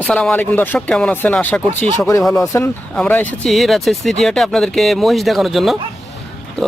আসসালামু আলাইকুম দর্শক, কেমন আছেন? আশা করছি সকলেই ভালো আছেন। আমরা এসেছি রাজশাহী সিটি হাটে আপনাদেরকে মহিষ দেখানোর জন্য। তো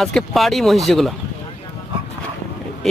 আজকে পাড়ি মহিষ যেগুলো,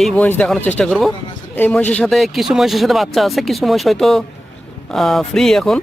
এই মহিষ দেখানোর চেষ্টা করব। এই মহিষের সাথে কিছু মহিষের সাথে বাচ্চা আছে, কিছু মহিষ হয়তো ফ্রি এখন।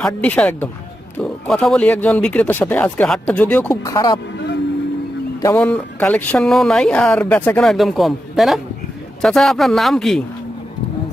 হাড্ডি সার একদম। তো কথা বলি একজন বিক্রেতার সাথে। আজকের হাটটা যদিও খুব খারাপ, তেমন কালেকশনও নাই আর বেচা কেন একদম কম, তাই না? চাচা, আপনার নাম কি?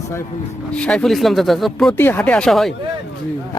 সাইফুল সাইফুল ইসলাম চাচা তো প্রতি হাটে আসা হয়?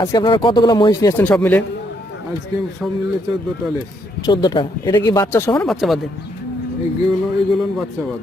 আজকে আপনারা কতগুলো মহিষ নিয়ে আসছেন সব মিলে? আজকে সব মিলে চোদ্দটা লেস। চোদ্দটা। এটা কি বাচ্চা সহ না বাচ্চা বাদে? এগুলো এগুলো বাচ্চা বাদ।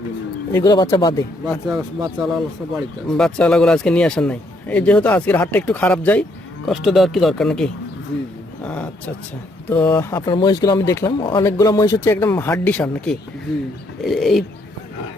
এগুলো বাচ্চা বাদে। বাচ্চা সব বাড়িতে আজকে নিয়ে আসেন নাই। এই যেহেতু আজকের হাটটা একটু খারাপ যায় কষ্ট দেওয়ার কি দরকার নাকি? আচ্ছা আচ্ছা। তো আপনার মহিষগুলো আমি দেখলাম অনেকগুলো মহিষ হচ্ছে একদম হাড্ডি সার নাকি? এই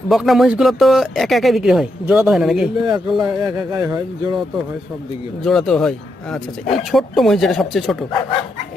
বকনা মহিষগুলো তো একা একাই বিক্রি হয়? জোড়া তো হয় না নাকি? একলা এক একাই হয় জোড়া তো হয় সব দিকে হয়। জোড়া তো হয়। আচ্ছা আচ্ছা। এই ছোট্ট মহিষ যেটা সবচেয়ে ছোট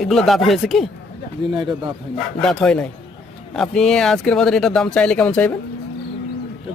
এগুলো দাঁত হয়েছে কি? জি না এটা দাঁত হয় না দাঁত হয় নাই। আপনি আজকের বাজারে এটার দাম চাইলে কেমন চাইবেন?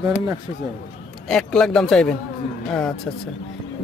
ধরেন একশো চাও এক লাখ দাম চাইবেন? আচ্ছা আচ্ছা।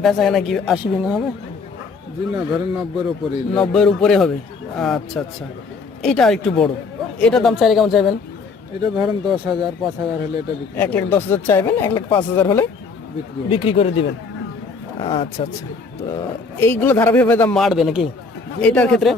বেচা কেনা কি আশি ভেঙে হবে? জি না ধরেন নব্বইয়ের উপরে নব্বইয়ের উপরে হবে। আচ্ছা আচ্ছা। এইটা আর একটু বড়। এটার দাম চাইলে কেমন চাইবেন? এটা ধরেন দশ হাজার পাঁচ হাজার হলে এটা এক লাখ দশ হাজার চাইবেন এক লাখ পাঁচ হাজার হলে বিক্রি করে দিবেন। আচ্ছা আচ্ছা। তো এইগুলো ধারাবাহিকভাবে দাম বাড়বে নাকি? ক্ষেত্রে?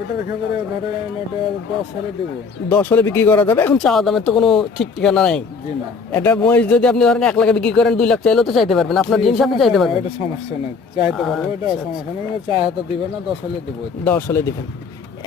এটার ক্ষেত্রে ধরেন এটা দশ হলে দেবো। দশ হলে বিক্রি করা যাবে। এখন চাওয়া দামের তো কোনো ঠিক ঠিকানা নাই। এটা মহিষ যদি আপনি ধরেন এক লাখে বিক্রি করেন দুই লাখ চাইলেও তো চাইতে পারবেন। আপনার জিনিস আপনি চাইতে পারবেন। এটা সমস্যা নেই। চাইতে পারব এটা সমস্যা নেই। চাই হাতে দিবে না দশ হলে দেবো। দশ হলে দিবেন।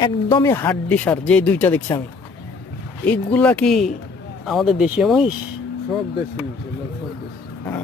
একদমই হাড্ডি সার যে দুইটা দেখছি আমি। এইগুলা কি আমাদের দেশীয় মহিষ? সব দেশি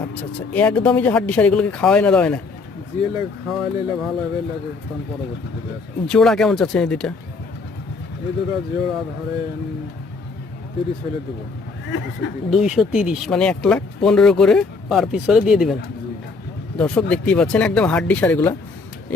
আচ্ছা আচ্ছা। একদমই যে হাড্ডি সার এগুলোকে খাওয়াই না দাওয়াই না? যে লাগে খাওয়ালে ভালো হবে। জোড়া কেমন চাচ্ছেন এই দুইটা? এই দুটো জোড়া ধরেন তিরিশ হলে দেবো। দুইশো তিরিশ মানে এক লাখ পনেরো করে পার পিস হলে দিয়ে দিবেন। দর্শক দেখতেই পাচ্ছেন একদম হাড্ডি সার এগুলা।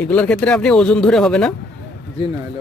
এগুলোর ক্ষেত্রে আপনি ওজন ধরে হবে না।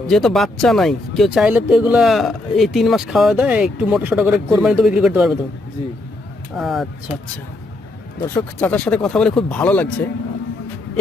যেহেতু বাচ্চা নাই কেউ চাইলে তো এগুলা এই তিন মাস খাওয়া দেয় একটু মোটা সোটা করে কোরবানি তো বিক্রি করতে পারবে তো জি। আচ্ছা আচ্ছা। দর্শক চাচার সাথে কথা বলে খুব ভালো লাগছে।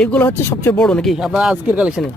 এগুলো হচ্ছে সবচেয়ে বড় নাকি আপনার আজকের কালেকশনে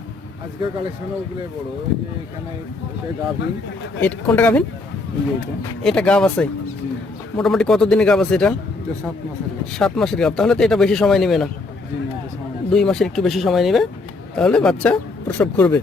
আজকের কালেকশন বড় এখানে গাভিন। এটা কোনটা গাভিন? এটা। গাব আছে। মোটামুটি কত দিনের গাব আছে এটা? সাত মাসের গাভ। গাব তাহলে তো এটা বেশি সময় নেবে না। দুই মাসের একটু বেশি সময় নেবে। তাহলে বাচ্চা প্রসব করবে?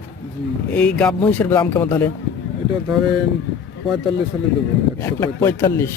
এই গাব মহিষের দাম কেমন তাহলে? এটা ধরেন পঁয়তাল্লিশ হলে দেবো এক লাখ পঁয়তাল্লিশ।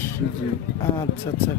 আচ্ছা আচ্ছা।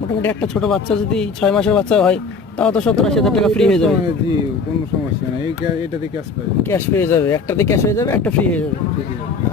মোটামুটি একটা ছোট বাচ্চা যদি ছয় মাসের বাচ্চা হয় তাও তো সত্তর আশি হাজার টাকা ফ্রি হয়ে যাবে। জি কোনো সমস্যা নেই। এই ক্যা- এটা দিয়ে ক্যাশ পাবে ক্যাশ হয়ে যাবে। একটাতে ক্যাশ হয়ে যাবে একটা ফ্রি হয়ে যাবে।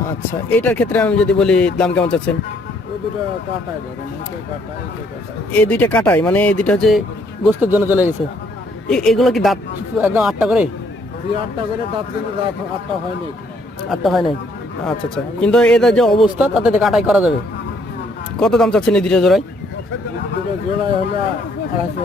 আচ্ছা এইটার ক্ষেত্রে আমি যদি বলি দাম কেমন চাচ্ছেন? এই দুইটা কাটাই মানে এই দুইটা হচ্ছে গোস্তের জন্য চলে গেছে। এগুলো কি দাঁত একদম আটটা করে? জি আটটা করে দাঁত কিন্তু আটটা হয়নি। আটটা হয় নাই আচ্ছা আচ্ছা। কিন্তু এদের যে অবস্থা তাতে কাটাই করা যাবে। কত দাম চাচ্ছেন এই দুইটা জোড়ায়? দুটো জোড়ায় হলে আড়াইশো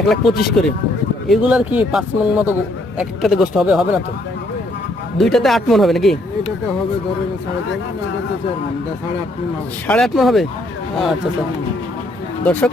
এক লাখ পঁচিশ করে। এগুলার কি পাঁচ মন মতো একটাতে গোস্ত হবে? হবে না তো? দুইটাতে আট মন হবে নাকি? হবে সাড়ে আট মন হবে। আচ্ছা আচ্ছা। দর্শক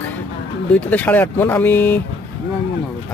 দুইটাতে সাড়ে আট মন। আমি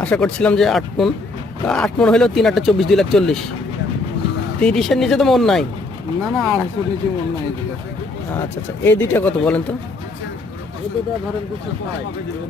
আশা করছিলাম যে আট মন। আট মন হলেও তিন আটটা চব্বিশ দুই লাখ চল্লিশ। তিরিশের নিচে তো মন নাই। না না আড়াইশোর নিচে মন নাই আচ্ছা আচ্ছা এই দুইটা কত বলেন তো? এই দুটো ধরেন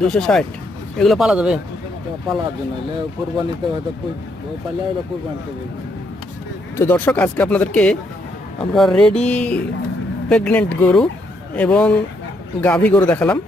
দুশো ষাট। এগুলো পালা যাবে? পালার জন্য। কোরবানিতে হয়তো ওই পাইলে কোরবানিতে তো দর্শক আজকে আপনাদেরকে আমরা রেডি প্রেগনেন্ট গরু এবং গাভী গরু দেখালাম।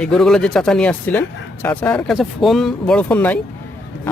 এই গরুগুলো যে চাচা নিয়ে আসছিলেন চাচার কাছে ফোন বড় ফোন নাই।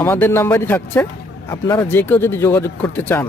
আমাদের নাম্বারই থাকছে। আপনারা যে কেউ যদি যোগাযোগ করতে চান,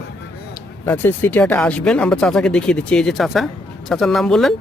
রাজশাহী সিটি হাটে আসবেন, আমরা চাচাকে দেখিয়ে দিচ্ছি। এই যে চাচা, চাচার নাম বললেন?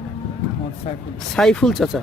সাইফুল চাচা।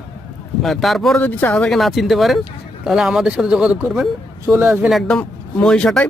তারপরে যদি চাচাকে না চিনতে পারেন, তাহলে আমাদের সাথে যোগাযোগ করবেন। চলে আসবেন একদম মহিষাটায়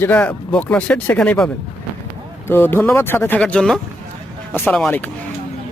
যেটা বকনা সেট সেখানেই পাবেন। তো ধন্যবাদ সাথে থাকার জন্য। আসসালামু আলাইকুম।